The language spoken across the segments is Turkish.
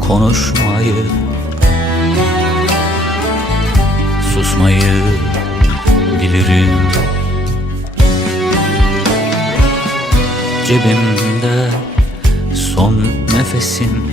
konuşmayı Susmayı bilirim. Cebimde son nefesim.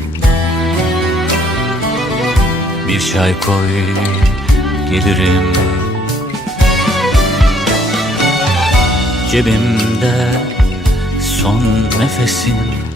Bir çay koy gelirim. Cebimde son nefesim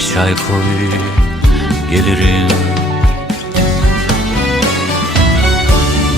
Bir çay koy gelirim.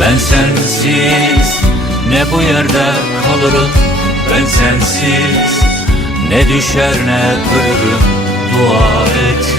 Ben sensiz ne bu yerde kalırım? Ben sensiz ne düşer ne ölürüm Dua et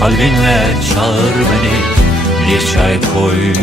kalbinle çağır beni. Bir çay koy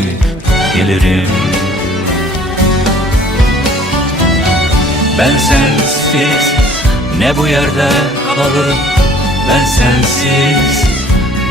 gelirim. Ben sensiz ne bu yerde kalırım Ben sensiz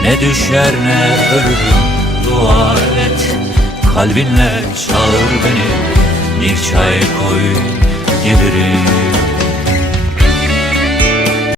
ne düşer ne ölürüm. Dua et kalbinle çağır beni. Bir çay koy